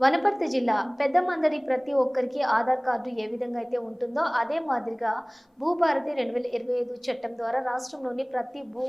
వనపర్తి జిల్లా పెద్దమందడి ప్రతి ఒక్కరికి ఆధార్ కార్డు ఏ విధంగా అయితే ఉంటుందో అదే మాదిరిగా భూభారతి రెండు వేల ఇరవై ఐదు చట్టం ద్వారా రాష్ట్రంలోని ప్రతి భూ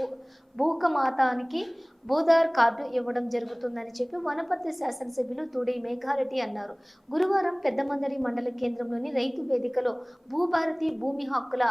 భూకమాతానికి భూధార్ కార్డు ఇవ్వడం జరుగుతుందని చెప్పి వనపర్తి శాసనసభ్యులు తుడి మేఘారెడ్డి అన్నారు. గురువారం పెద్దమందడి మండల కేంద్రంలోని రైతు వేదికలో భూభారతి భూమి హక్కుల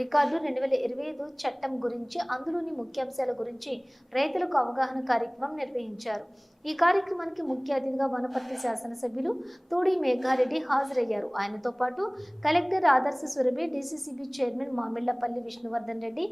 రికార్డు రెండు వేల ఇరవై ఐదు చట్టం గురించి అందులోని ముఖ్యాంశాల గురించి రైతులకు అవగాహన కార్యక్రమం నిర్వహించారు. ఈ కార్యక్రమానికి ముఖ్య అతిథిగా వనపర్తి శాసనసభ్యులు తోడి మేఘారెడ్డి హాజరయ్యారు. ఆయనతో పాటు collector Adarsh Surabhi D C C B chairman Mamillapalli Vishnuvardhan Reddy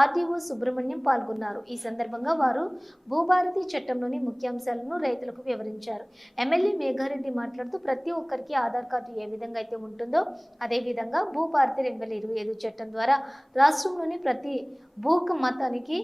R D O Subrahmanyam పాల్గొన్నారు. ఈ సందర్భంగా వారు భూభారతి చట్టంలోని ముఖ్యాంశాలను రైతులకు వివరించారు. ఎమ్మెల్యే మేఘారెడ్డి మాట్లాడుతూ ప్రతి ఒక్కరికి ఆధార్ కార్డు ఏ విధంగా అయితే ఉంటుందో అదేవిధంగా భూభారతి రెండు వేల ఇరవై ఐదు చట్టం ద్వారా రాష్ట్రంలోని ప్రతి భూక మతానికి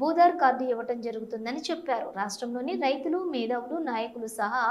భూధార్ కార్డు ఇవ్వటం జరుగుతుందని చెప్పారు. రాష్ట్రంలోని రైతులు మేధావులు నాయకులు సహా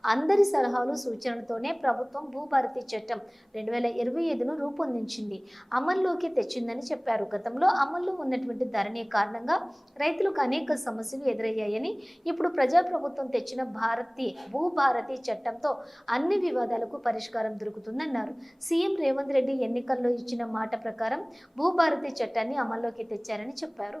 అందరి సలహాలు సూచనలతోనే ప్రభుత్వం భూభారతి చట్టం రెండు వేల ఇరవై ఐదును రూపొందించింది. అమల్లోకి తెచ్చిందని చెప్పారు. గతంలో అమల్లో ఉన్నటువంటి ధరణి కారణంగా రైతులకు అనేక సమస్యలు ఎదురయ్యాయని ఇప్పుడు ప్రజాప్రభుత్వం తెచ్చిన భారతి భూభారతి చట్టంతో అన్ని వివాదాలకు పరిష్కారం దొరుకుతుందన్నారు. సీఎం రేవంత్ రెడ్డి ఎన్నికల్లో ఇచ్చిన మాట ప్రకారం భూభారతి చట్టాన్ని అమల్లోకి తెచ్చారని చెప్పారు.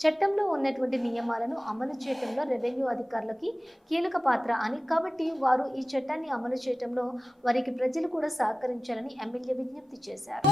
చట్టంలో ఉన్నటువంటి నియమాలను అమలు చేయడంలో రెవెన్యూ అధికారులకి కీలక పాత్ర అని. కాబట్టి వారు ఈ చట్టాన్ని అమలు చేయడంలో వారికి ప్రజలు కూడా సహకరించాలని ఎమ్మెల్యే విజ్ఞప్తి చేశారు.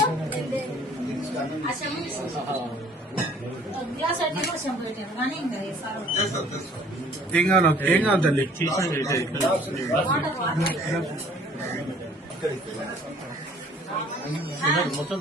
మొత్తం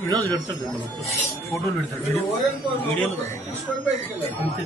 వీడియోలు పెడతాడు ఫోటోలు పెడతాడు వీడియోలు అంతే.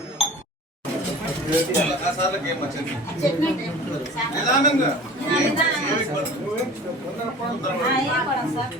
నిదానంగా ఏం పడదు సార్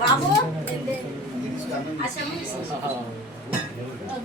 బాబు ఆ చెంపు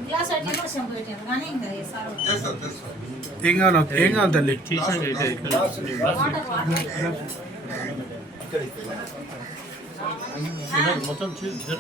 గ్లాస్ అయితే కూడా చెంపు పెట్టాను కానీ ఇంకా సార్ ఏం కావాలి ఏం కావాలి తల్లి వాటర్ వాటర్ మొత్తం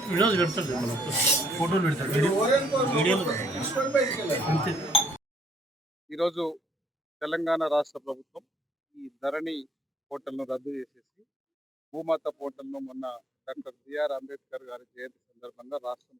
వీడియోలు పెడతాడు మనం. ఫోటోలు పెడతాడు. వీడియోలు ఈరోజు తెలంగాణ రాష్ట్ర ప్రభుత్వం ఈ ధరణి పోర్టల్ను రద్దు చేసేసి భూమాత పోర్టల్ను మొన్న డాక్టర్ బిఆర్ అంబేద్కర్ గారి జయంతి సందర్భంగా రాష్ట్రం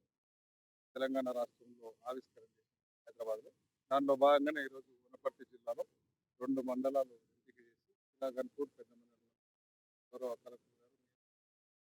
తెలంగాణ రాష్ట్రంలో ఆవిష్కరణ చేసింది హైదరాబాద్లో. దానిలో భాగంగానే ఈరోజు వనపర్తి జిల్లాలో రెండు మండలాలు ఎంపిక చేసి ఇలా గన్పూర్ పెద్ద మండలం గౌరవ కలెక్టర్ గారు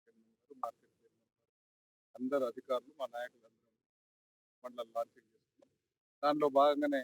చైర్మన్ గారు మార్కెట్ చైర్మన్ గారు అందరు అధికారులు మా నాయకులందరూ మండలం లాంచింగ్ చేస్తున్నాం దానిలో భాగంగానే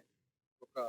ఒక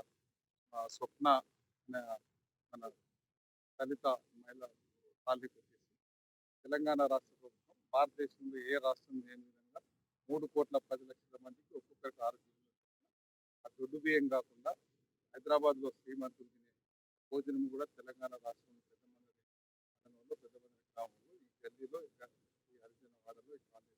స్వప్న మన దళిత మహిళ తాలికి తెలంగాణ రాష్ట్ర ప్రభుత్వం భారతదేశంలో ఏ రాష్ట్రం లేని విధంగా మూడు కోట్ల పది లక్షల మందికి ఒక్కొక్కరికి ఆరోగ్యం ఆ దొడ్డు కాకుండా హైదరాబాద్లో శ్రీమంతులు భోజనం కూడా తెలంగాణ రాష్ట్రంలో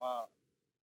మా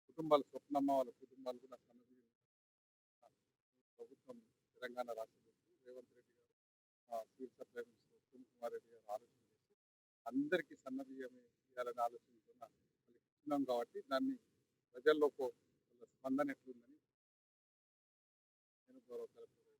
కుటుంబాలు స్వప్నమ్మ వాళ్ళ కుటుంబాలు కూడా సన్నది ప్రభుత్వం తెలంగాణ రాష్ట్ర Revanth Reddy garu chief supply minister Uttam Kumar Reddy garu ఆలోచన చేసి అందరికీ సన్నది ఇవ్వాలని ఆలోచించుకున్న వాళ్ళకి ఇచ్చినాం కాబట్టి దాన్ని ప్రజల్లో వాళ్ళ స్పందన ఎట్లుందని నేను గౌరవ కలెక్టర్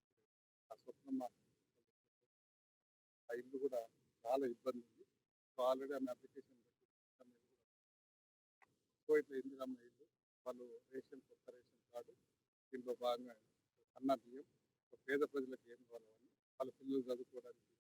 ఆ స్వప్నమ్మ ఆ ఇల్లు కూడా చాలా ఇబ్బంది ఉంది. సో ఆల్రెడీ ఆమె అప్లికేషన్ ఇట్లా ఇందిరమ్మ ఇల్లు? వాళ్ళు రేషన్ కొత్త రేషన్ కార్డు దీంట్లో భాగంగా అన్న బియ్యం పేద ప్రజలకు ఏం కావాలని వాళ్ళ పిల్లలు చదువుకోవడానికి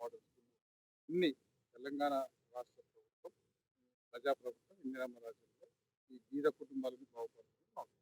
మోడల్ స్కూల్ ఇన్ని తెలంగాణ రాష్ట్ర ప్రభుత్వం ప్రజాప్రభుత్వం ఇందిరమ్మ రాజ్యంలో ఈ గీత కుటుంబాలను బాగుపడుతుంది.